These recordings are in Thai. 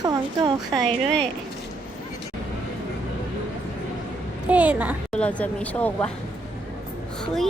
ของเก่าขายด้วยเท่นะเราจะมีโชคปะเฮ้ย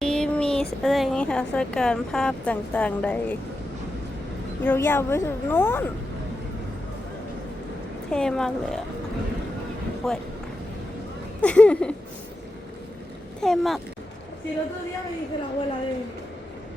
ที่มีอะไรนิทรรศการภาพต่างๆใดยาวๆไปสุดนู้น เท่มากเลยอะเว้ย เท่มาก Si el otro día me dice la abuela de,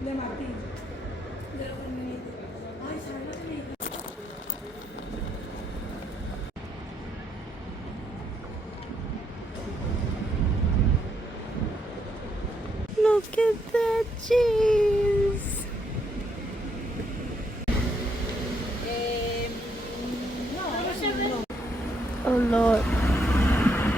de Martín,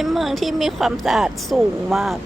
เป็นเมืองที่มีความสะอาดสูงมาก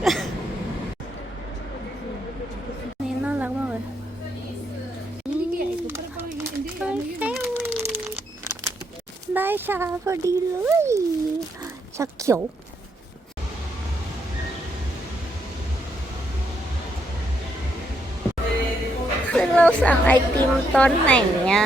นี่น่ารักมากเลยได้ชาพอดีเลย ชาเขียวซึ่งเราสั่งไอติมตอนไหนเนี่ย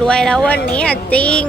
รวยแล้ววันนี้อะจริง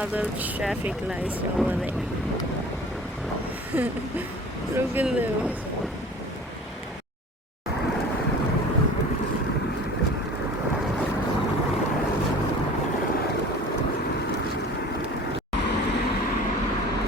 all those traffic lights over there. Look at them.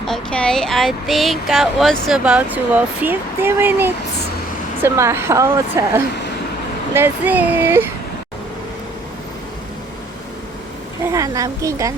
Okay, I think I was about to walk 50 minutes to my hotel. Let's see. Thế Hà làm kinh cảnh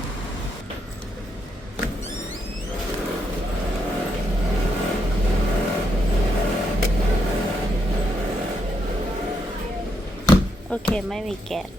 โอเคไม่มีแก๊ส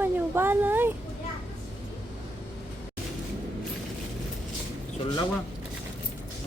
มาอยู่บ้านเลย ¿Solo el agua?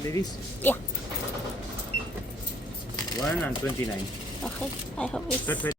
Ladies? Yeah. One and twenty-nine. โอเค I hope it's Perfect.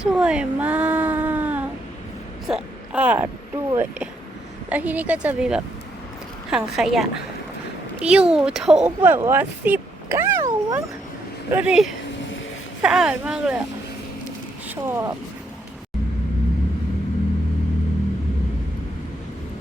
สวยมากสะอาดด้วย แล้วที่นี่ก็จะมีแบบถังขยะ อยู่ทุกแบบว่าสิบเก้ามั้ง ดูดิสะอาดมากเลยชอบ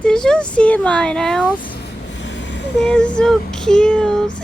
Did you see my nails? They're so cute.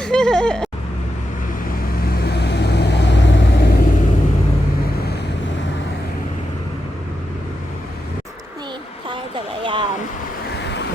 นี่ทางจักรยาน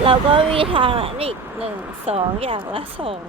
แล้วก็มีทางนั้นอีกหนึ่งสองอย่างละสอง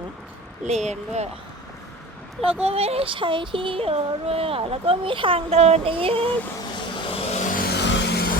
เลนด้วย แล้วก็ไม่ได้ใช้ที่เยอะด้วยอะ แล้วก็มีทางเดินอีก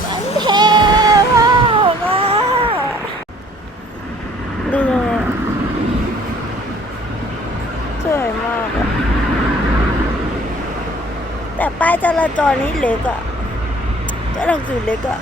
มันเท่มากอะดูเลยสวยมากอะ แต่ป้ายจราจรนี่เล็กอะก็หนังสือเล็กอะ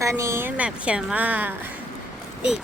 ตอนนี้แมปเขียนว่าอีก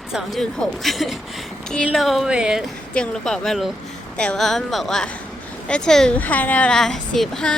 2.6 กิโลเมตรจริงหรือเปล่าไม่รู้ แต่ว่ามันบอกว่าจะถึงภายในเวลา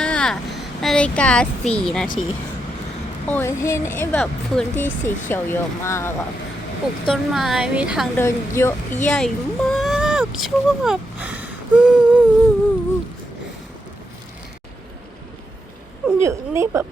15นาฬิกา4นาที โอ้ยที่นี่แบบพื้นที่สีเขียวเยอะมากอะปลูกต้นไม้มีทางเดินเยอะใหญ่มากชอบอยู่นี่แบบ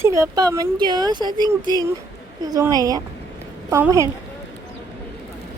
ศิลปะมันเยอะซะจริงๆ อยู่ตรงไหนเนี่ยมองไม่เห็น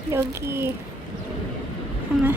โยกี ห็นไหม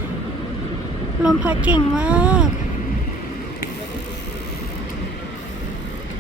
ลมพัดเก่งมาก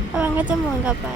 แล้วมันก็จะหมุนกลับไป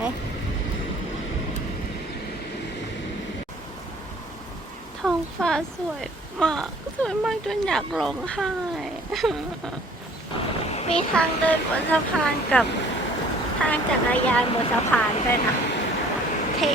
ท้องฟ้าสวยมาก สวยมากจนอยากร้องไห้ มีทางเดินบนสะพานกับทางจักรยานบนสะพานด้วยนะ เท่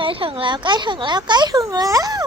ใกล้ถึงแล้วใกล้ถึงแล้วใกล้ถึงแล้ว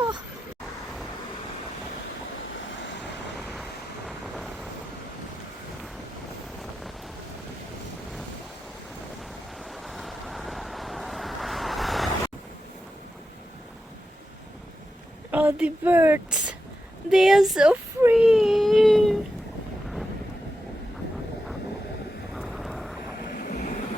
All the birds, they are so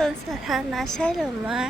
สวนสาธารณะใช่หรือไม่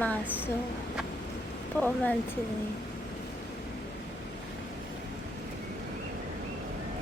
มาสูโปรมันถึง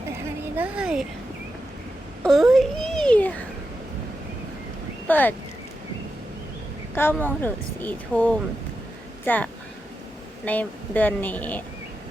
ไปทางนี้ได้ เอ้ย เปิด9โมงถึง4ทุ่ม จะในเดือนนี้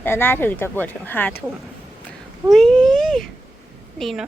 แล้วน่าถึงจะเปิดถึง5ทุ่มวิ Lino.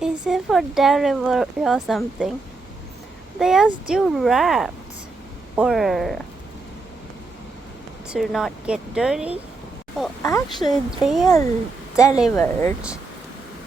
Is it for delivery or something? They are still wrapped or to not get dirty. Oh, actually, they are delivered.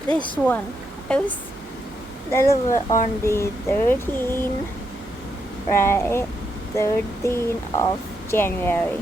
This one, it was delivered on the 13th, right? 13th of January.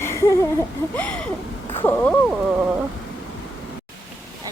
cool.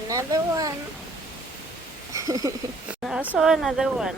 Another one. also another one.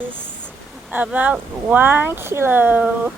it's about one kilometer.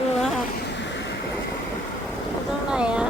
Wow. ตรงไหนอะ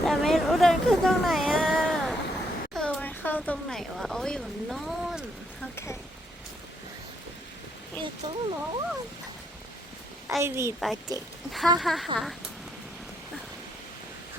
แต่ไม่รู้เดินขึ้นตรงไหนอะเธอมัน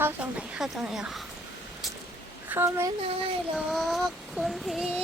เข้าตรงไหนวะโอ้ยอยู่โน่นโอเคอยู่ตรงโน้นไอวีดบาจิกฮ่าฮ่าฮ่าเข้าตรงไหนเข้าตรงไหนอะเข้าไม่ได้หรอกคุณพี่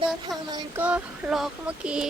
เดินทางนั้นก็ล็อกเมื่อกี้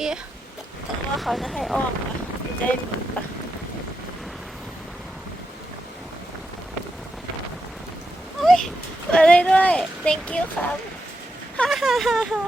แต่ว่าเขาจะให้ออกอะจะให้หมุนปะอุ้ยเปิดได้ด้วย thank you ครับฮ่าฮ่าฮ่าฮ่า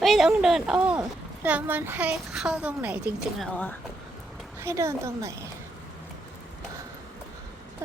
ไม่ต้องเดินอ้อมแล้วมันให้เข้าตรงไหนจริงๆแล้วอะ ให้เดินตรงไหน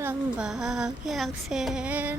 ลำบากยากเส้น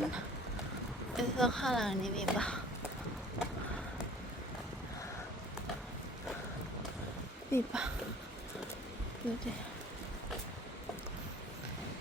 ไอ้พวกข้างหลังนี่มีปะมีปะดูดิ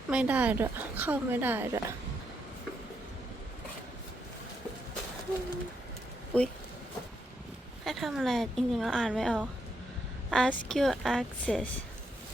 ไม่ได้ด้วยเข้าไม่ได้ด้วยอุ้ยให้ทำอะไรจริงๆแล้วอ่านไม่ออก ask you access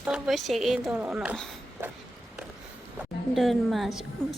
ต้องไปเช็คอินตรงนู้นเนาะ เดินมา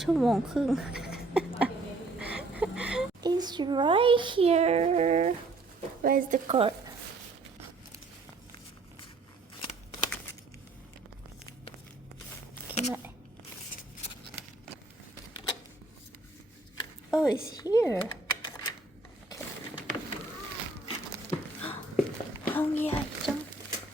ชั่วโมงครึ่ง It's right here Where's the card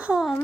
ห้องหอม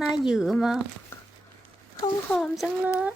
น่าหยือมาก ห้องหอมจังเลย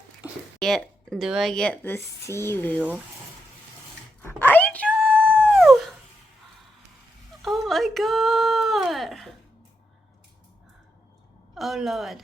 Get do I get the sea view I do Oh my god Oh lord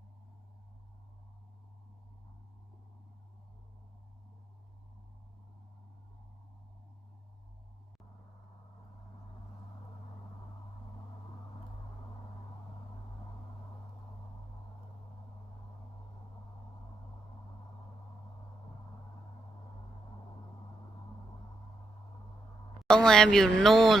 โรงแรมอยู่นู่น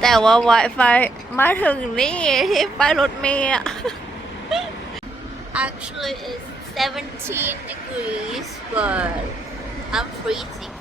แต่ว่า Wi-Fi มาถึงนี่ที่ป้ายรถเมย์ Actually it's 17 degrees but I'm freezing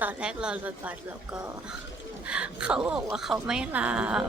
ตอนแรอรถบัสแล้วก็ เขาบอกว่าเขาไม่รับ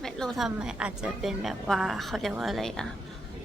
ไม่รู้ทำไมอาจจะเป็นแบบว่าเขาเรียกว่าอะไรอะ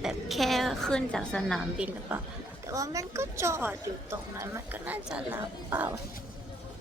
แบบแค่ขึ้นจากสนามบินหรือเปล่าแต่ว่ามันก็จอดอยู่ตรงนั้นมันก็น่าจะรับเปล่า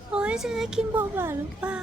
โอ้ยจะได้กินโบบาหรือเปล่า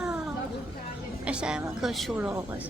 ไม่ใช่มันคือชูโรส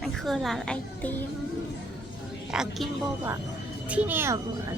มันคือร้านไอติมอยากกินโบบะที่เนี่ยเหมือน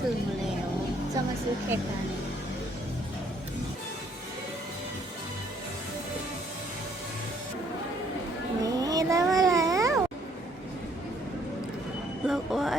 ถึงแล้วจะมาซื้อเค้กร้านนี้น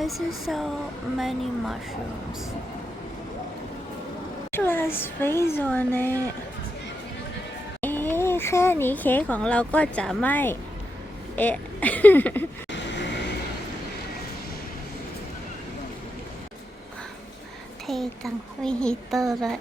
I see so many mushrooms Plus face on it เอ๊ะแค่นี้เค้กของเราก็จะไม่ เอ๊ะ เทจังมีฮีเตอร์เลย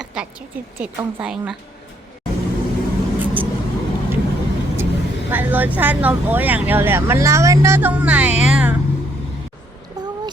อากาศแค่17องศาเองนะ มันรสชาตินมโอ๊ตอย่างเดียวเลยอะมันลาเวนเดอร์ตรงไหนอะ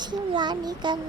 ชิมร้านนี้กัน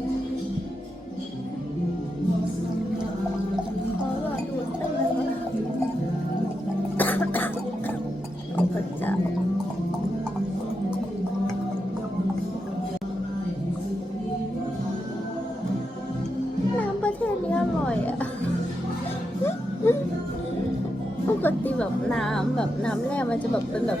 แบบน้ำแร่มันจะแบบเป็นแบบ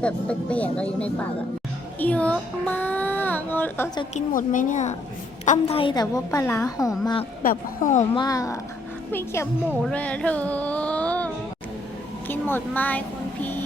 แบบแปลกๆอะไรอยู่ในปากอะเยอะมากเราเราจะกินหมดไหมเนี่ยตำไทยแต่ว่าปลาร้าหอมมากแบบหอมมากอะมีเขียบหมูด้วยอะเธอ กินหมดไหมคุณพี่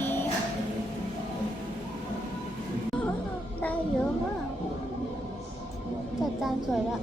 ได้เยอะมาก จัดจานสวยละ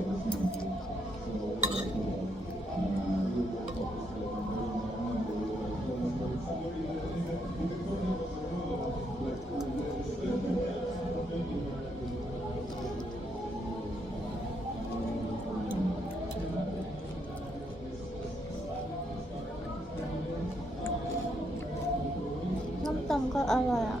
ำก็อร่อยอะ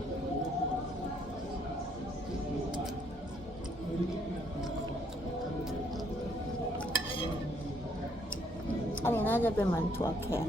อันนี้น่าจะเป็นเหมือนถั่วแขก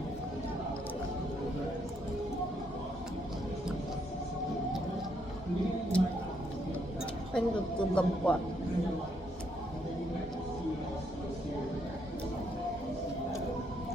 เป็นกรึบๆกับกวด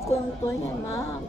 กุ้งตัวใหญ่มาก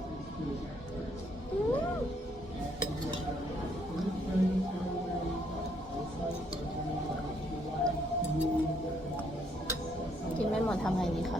ทำไงดีคะ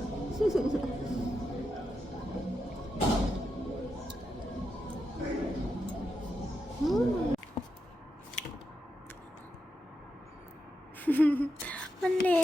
มันเละ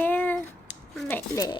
ไม่เละ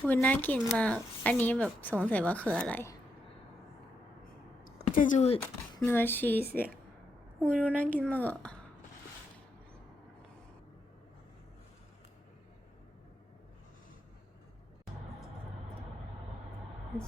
คุณน่ากินมาก อันนี้แบบสงสัยว่าคืออะไร จะดูเนื้อชีสเนี่ยอุ้ยดูน่ากินมากอะ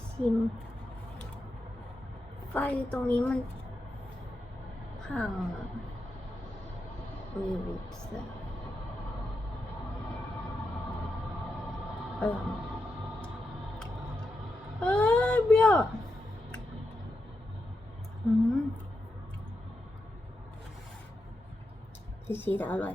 ชิม ไฟตรงนี้มันพังอะมีริบส์อะเออเอ้ยเบี้ยวอืมชีสแต่อร่อย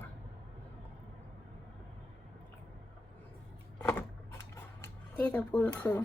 ที่จะพูดคือ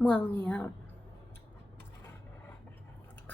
เมืองนี้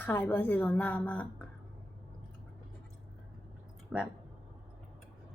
คล้ายบาร์เซโลนามาก แบบ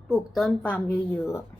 ปลูกต้นปาล์มเยอะๆ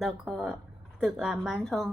แล้วก็ตึกรามบ้านช่อง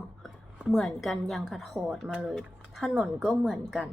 เหมือนกันยังกระถอดมาเลย ถนนก็เหมือนกัน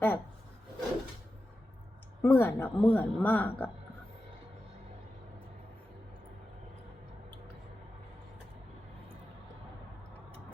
แบบ เหมือนอะเหมือนมากอะ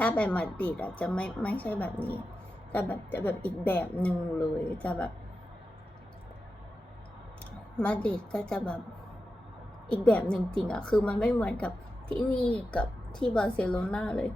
ถ้าไปมาดิดอะจะไม่ไม่ใช่แบบนี้ จะแบบจะแบบอีกแบบหนึ่งเลยจะแบบมาดิดก็จะแบบอีกแบบหนึ่งจริงอะคือมันไม่เหมือนกับที่นี่กับที่บาร์เซโลนาเลย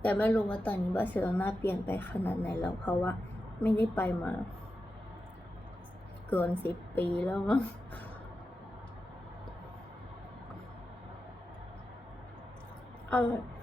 แต่ไม่รู้ว่าตอนนี้บาร์เซโลนาเปลี่ยนไปขนาดไหนแล้วเพราะว่าไม่ได้ไปมา เกินสิบปีแล้วมั้งอร่อย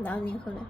แล้วนี้คืออะไร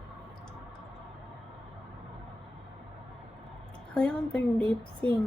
เฮ้ยมันเป็นลิปซิง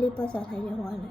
ลิปภาษาไทยเรียกว่าอะไร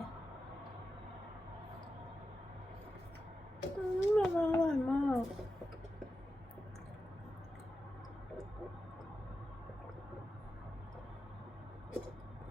อืมมันอร่อยมาก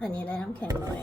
อันนี้ได้น้ำแข็งน้อย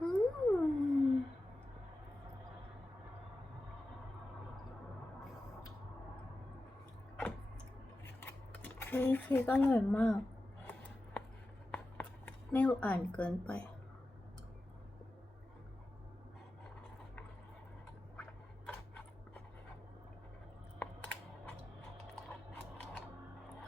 อืมเฮ้ยเค้กอร่อยมาก ไม่อ่านเกินไป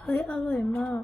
เฮ้ย อร่อยมาก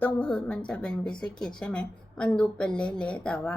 ตรงพื้นมันจะเป็นบิสกิตใช่ไหม มันดูเป็นเละๆแต่ว่า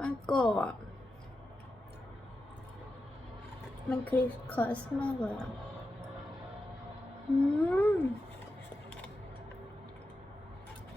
มัน ก็อะมันคริสคอสมากเลยอะอืม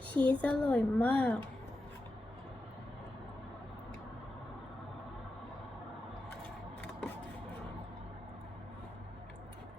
ชีสอร่อยมาก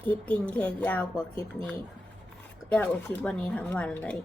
คลิปกินเค้กยาวกว่าคลิปนี้ ยาวกว่าคลิปวันนี้ทั้งวันเลย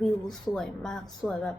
วิวสวยมากสวยแบบ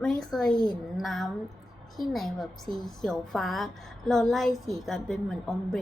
ไม่เคยเห็นน้ำที่ไหนแบบสีเขียวฟ้า เราไล่สีกันเป็นเหมือนออมเบร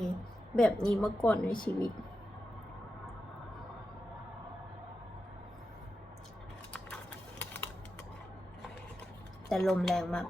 แบบนี้มาก่อนในชีวิต แต่ลมแรงมาก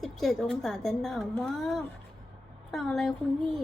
สิบเจ็ดองศาแต่หนาวมากหนาวอะไรคุณพี่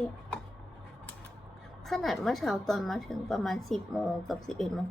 ขนาดเมื่อเช้าตอนมาถึงประมาณสิบโมงกับสิบเอ็ดโมง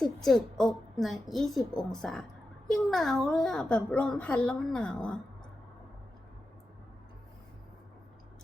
สิบเจ็ดอกนะยี่สิบองศา ยังหนาวเลยอะ แบบลมพัดแล้วมันหนาวอะ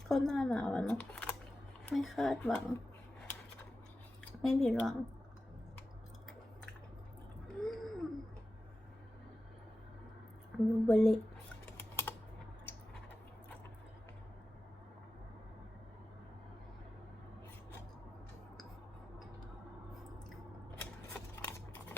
ก็หน้าหนาวแล้วเนอะไม่คาดหวัง ไม่ผิดหวังบลู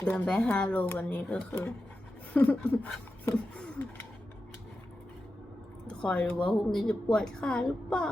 เดินไปห้าโลวันนี้ก็คือ คอยดูว่าพรุ่งนี้จะปวดขาหรือเปล่า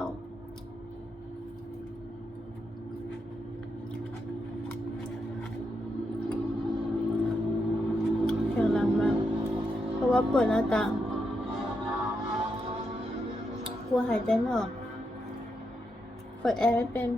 เสียงดังมาก เพราะว่าเปิดหน้าต่างกลัวหายใจไม่ออกเปิดแอร์ไม่เป็น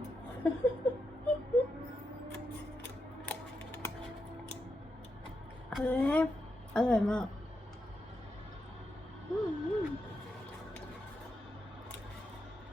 เฮ้ยอร่อยมาก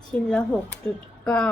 ชิ้นละหกจุดเก้า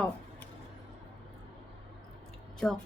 จอก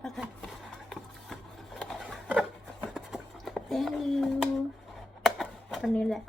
โอเค thank you อั นี้แหละ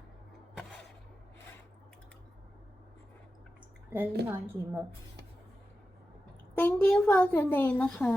แล้วนอนกี่โมง thank you for today นะคะ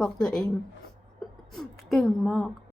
บอกตัวเองเก่งมาก